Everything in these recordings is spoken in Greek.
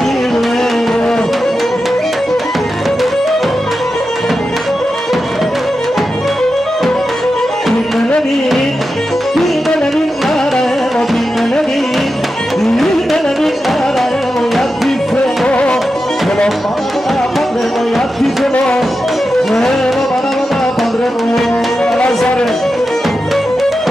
you.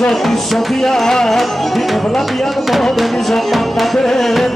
νομίζω τη σοφία Την ευλάπη αν μοντενίζω Πάντα περέν,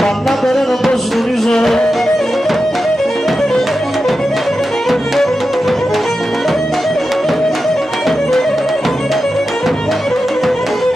πάντα περέν όπως νομίζω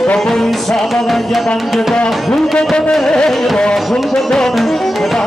Το πολύ σάμπαλα για μπαγκέτα Φούλτο το νερό, φούλτο το νερό Με τα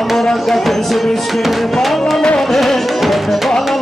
Πάλα μόνε, πάλα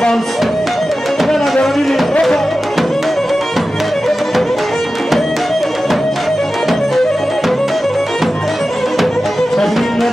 Με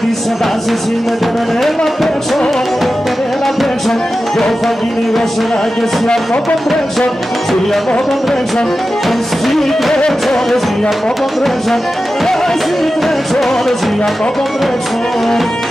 δίνεις αυτάς της με τη μελέτη μου τον πρέσο, τον πρέσο, τον φαγητό σου να γεισιάρω κομπρέσο, κομπρέσο, κομπρέσο, να γεισιάρω κομπρέσο, να γεισιάρω κομπρέσο.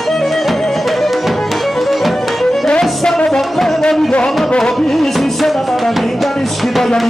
Δεν μπορώ να πει, δεν μπορώ να πει, δεν μπορώ να πει, δεν να πει, δεν να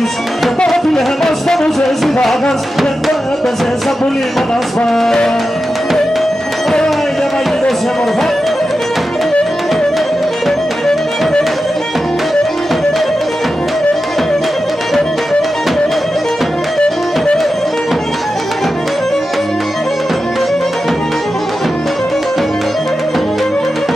πει, δεν να πει, δεν μπορώ να πει, δεν μπορώ να πει, δεν μπορώ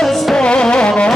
Let's go.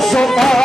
so far.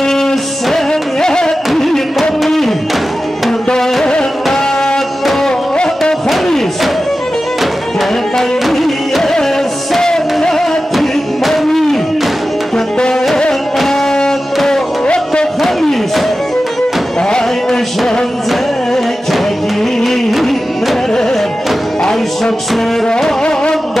Başak Süran'daki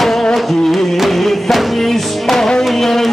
Fen İsmail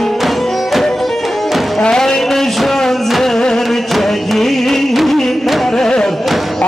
Aynı şanzer çekimler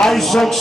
Ay çok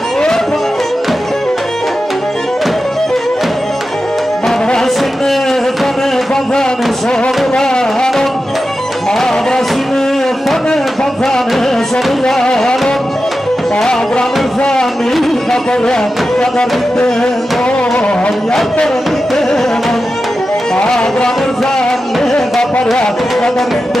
परे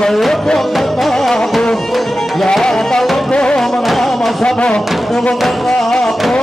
పొలయొకొన్నాము యాదలతో నామ సమో నువ్వు పొలయొకొన్నాము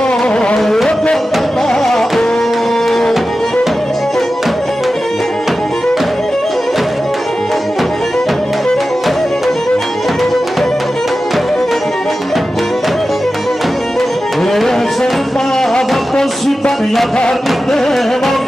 είπαν για παρνητέμων,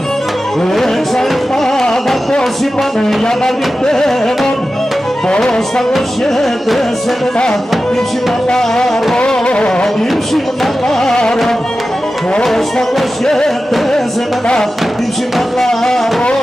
εξαλπάδα πως είπαν για μα. بڙو سمي سالو ڏينهن نالا رو بو سامهون سيتا ڪرشنا رو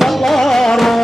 به نالا رو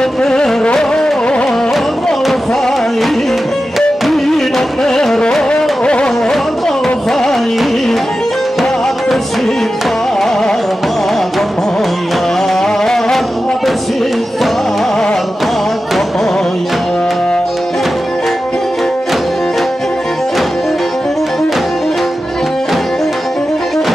रो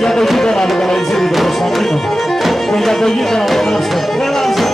για το γείτονα του Καλαϊτζίδη του Κωνσταντίνου και για το γείτονα του Νεύστο.